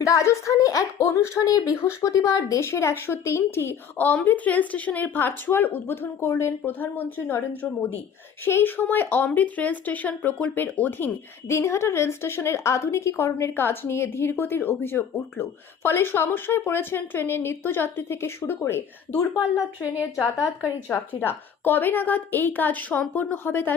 রাজস্থানে এক অনুষ্ঠানে বৃহস্পতিবার দেশের একশো তিনটি অমৃত রেল স্টেশনের ভার্চুয়াল উদ্বোধন করলেন প্রধানমন্ত্রী নরেন্দ্র মোদী। সেই সময় অমৃত রেল স্টেশন প্রকল্পের অধীন দিনহাটা রেল স্টেশনের আধুনিকীকরণের কাজ নিয়ে ধীরগতির অভিযোগ উঠল। ফলে সমস্যায় পড়েছেন ট্রেনের নিত্যযাত্রী থেকে শুরু করে দূরপাল্লার ট্রেনের যাতায়াতকারী যাত্রীরা। কবে নাগাদ এই কাজ সম্পন্ন হবে তা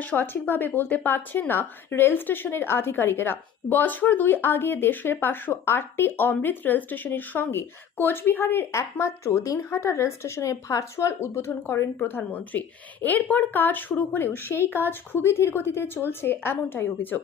সঠিকভাবে বলতে পারছেন না রেল স্টেশনের আধিকারিকেরা। বছর দুই আগে দেশের পাঁচশো আটটি অমৃত রেল স্টেশনের সঙ্গে কোচবিহারের একমাত্র দিনহাটা রেল স্টেশনের ভার্চুয়াল উদ্বোধন করেন প্রধানমন্ত্রী। এরপর কাজ শুরু হলেও সেই কাজ খুবই ধীরগতিতে চলছে এমনটাই অভিযোগ।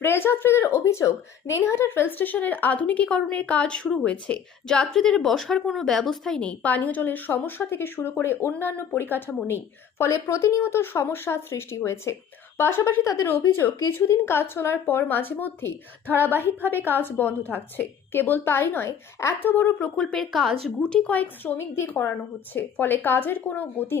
রেলযাত্রীদের অভিযোগ দিনহাটা রেল স্টেশনের আধুনিকীকরণের কাজ শুরু হয়েছে। যাত্রীদের বসার কোনো ব্যবস্থাই নেই। পানীয় জলের সমস্যা থেকে শুরু করে অন্যান্য পরিকাঠামো নেই। ফলে প্রতিনিয়ত সমস্যার সৃষ্টি হয়েছে। পাশাপাশি তাদের অভিযোগ, কিছুদিন কাজ চলার পর মাঝে মধ্যেই ধারাবাহিকভাবে কাজ বন্ধ থাকছে। কেবল তাই নয়, এত বড় প্রকল্পের কাজ গুটি কয়েক শ্রমিক দিয়ে করানো হচ্ছে। ফলে কাজের কোনো গতি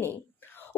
নেই।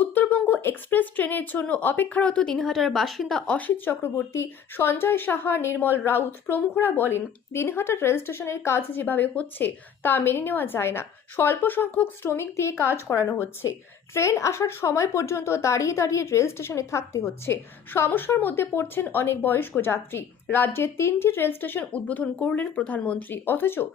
উত্তরবঙ্গ এক্সপ্রেস ট্রেনের জন্য অপেক্ষারত দিনহাটার বাসিন্দা অসিত চক্রবর্তী, সঞ্জয় সাহা, নির্মল রাউত প্রমুখরা বলেন দিনহাটার রেল স্টেশনের কাজ যেভাবে হচ্ছে তা মেনে নেওয়া যায় না। স্বল্প সংখ্যক শ্রমিক দিয়ে কাজ করানো হচ্ছে। ট্রেন আসার সময় পর্যন্ত দাঁড়িয়ে দাঁড়িয়ে রেল স্টেশনে থাকতে হচ্ছে। সমস্যার মধ্যে পড়ছেন অনেক বয়স্ক যাত্রী। রাজ্যের তিনটি রেল স্টেশন উদ্বোধন করলেন প্রধানমন্ত্রী। অথচ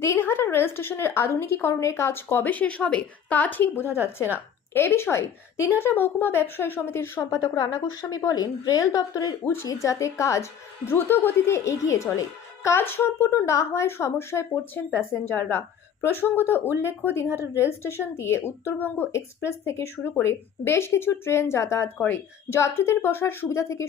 দিনহাটা রেল স্টেশনের আধুনিকীকরণের কাজ কবে শেষ হবে তা ঠিক বোঝা যাচ্ছে না। এ বিষয়ে দিনহাটা মহকুমা ব্যবসায়ী সমিতির সম্পাদক রানা গোস্বামী বলেন, রেল দপ্তরের উচিত যাতে কাজ দ্রুত গতিতে এগিয়ে চলে। কাজ সম্পূর্ণ না হওয়ায় সমস্যায় পড়ছেন প্যাসেঞ্জাররা। প্রসঙ্গত উল্লেখ্য দিনহাটার রেল স্টেশন দিয়ে উত্তরবঙ্গ এক্সপ্রেস থেকে শুরু করে বেশ কিছু ট্রেন যাতায়াত করে। যাত্রীদের বসার সুবিধা থেকে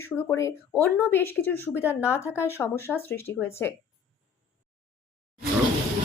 শুরু করে অন্য বেশ কিছু সুবিধা না থাকায় সমস্যার সৃষ্টি হয়েছে।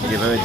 যেভাবে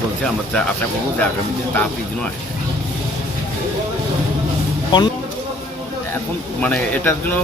চলছে, আমরা আশা করব যে আগামী দিন তাড়াতাড়ি যেন আসে অন- এখন মানে এটার জন্য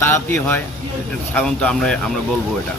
তাড়াতাড়ি হয়। এটা সাধারণত আমরা আমরা বলব এটা।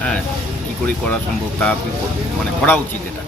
হ্যাঁ কী করে করা সম্ভব তাড়াতাড়ি মানে করা উচিত এটা।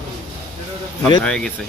সব হয়ে গেছে।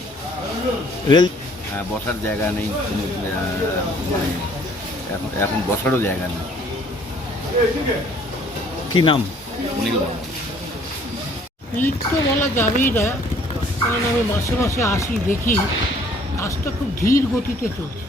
রেল হ্যাঁ, বসার জায়গা নেই কোনো মানে এখন এখন বসারও জায়গা নেই। কি নাম? অনিল তো বলা যাবেই না কারণ আমি মাসে মাসে আসি দেখি। কাজটা খুব ধীর গতিতে চলছে।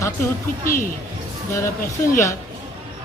তাতে হচ্ছে কি, যারা প্যাসেঞ্জার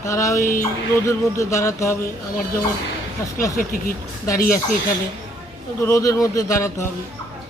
তারা ওই রোদের মধ্যে দাঁড়াতে হবে। আমার যেমন ফার্স্ট ক্লাসের টিকিট দাঁড়িয়ে আছে এখানে, কিন্তু রোদের মধ্যে দাঁড়াতে হবে।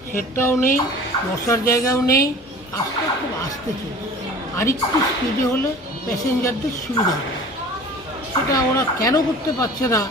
সেটাও নেই, বসার জায়গাও নেই কাজটা খুব আস্তে চলছে আর একটু স্পিডে হলে প্যাসেঞ্জারদের সুবিধা হবে। সেটা ওরা কেন করতে পারছে না?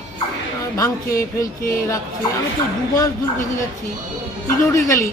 ভাঙছে, ফেলছে, রাখছে। আমি তো দু মাস ধরে দেখে যাচ্ছি। পিরিয়ডিক্যালি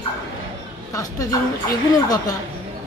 কাজটা যেমন এগুলোর কথা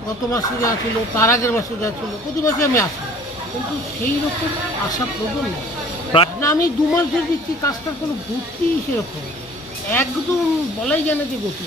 গত মাসে যা ছিল তার আগের মাসে যা ছিল প্রতি মাসে আমি আসি। কিন্তু সেই রকম আশা করব না। আমি দু মাস ধরে দিচ্ছি কাজটার কোনো গতি সেরকম একদম বলাই যায় না যে গতি।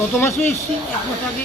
গত মাসেও এসেছি এক মাস আগে।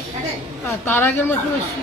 তার আগের মাসেও এসেছি।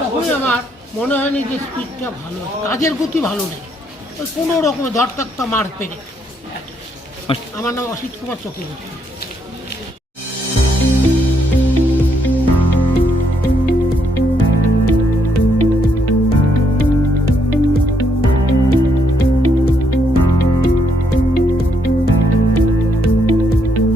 তখনই আমার মনে হয়নি যে স্পিডটা ভালো কাজের গতি ভালো নেই। ওই কোনো রকমের ধরতাক্তা মার পেরে। আমার নাম অসিত কুমার চক্রবর্তী।